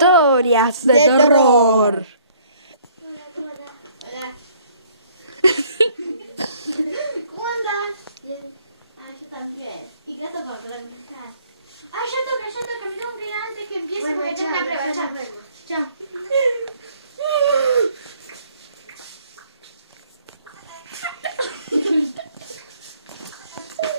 Historias de, De terror ¿cómo andás? Hola. ¿Cómo andás? Bien. Ah, yo también. Y gracias por preguntar. Ah, ya toca, ya toca. Mi nombre antes que empiece Bueno, porque tengo chao, una prueba. ya Chao. nos vemos. Chao.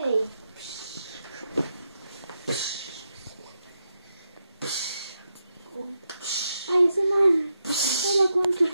Hey. Ay, ese mal. ¿Cómo cuánto?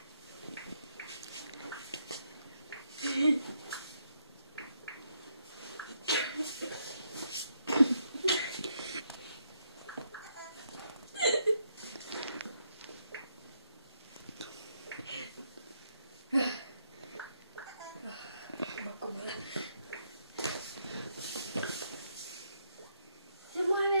Se mueve.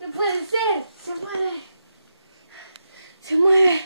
No puede ser. Se mueve. Se mueve.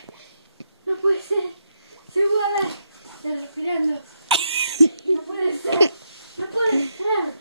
No puede ser. Se mueve. No puede ser. No puede ser.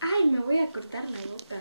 Ay, me voy a cortar la boca.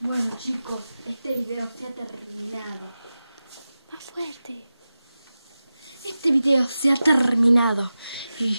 Bueno chicos, este video se ha terminado. Más fuerte. Este video se ha terminado. Y...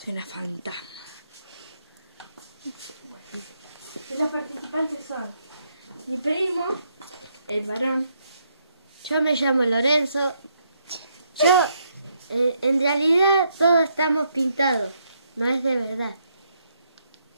Soy una fantasma. Los participantes son mi primo, el varón, Yo me llamo Lorenzo. Yo, eh, en realidad, todos estamos pintados. No es de verdad.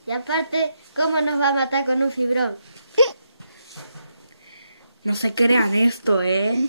Y aparte, ¿cómo nos va a matar con un fibrón? No se crean esto, ¿eh?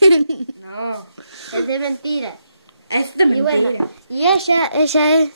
No, es de mentira. Es de Y mentira. bueno, y ella, ella es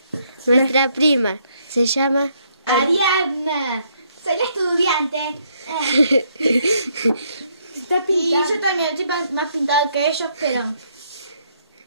nuestra prima. Se llama... Ariadna. Soy la estudiante. Está Y yo también estoy más más pintada que ellos, pero...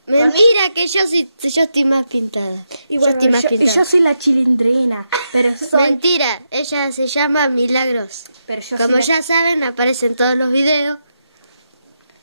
Mentira, que yo, soy, yo estoy más pintada. Y yo estoy más yo, pintada. yo soy la chilindrina, pero soy... Mentira, ella se llama Milagros. pero yo Como soy la- ya saben, aparece en todos los videos.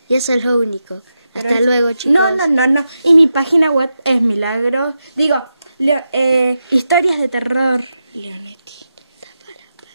Y eso es lo único. Hasta luego, chicos. No, no, no, no. Y mi página web es Milagros. Digo, Leo- eh, historias de terror. Leonetti.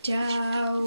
Chao.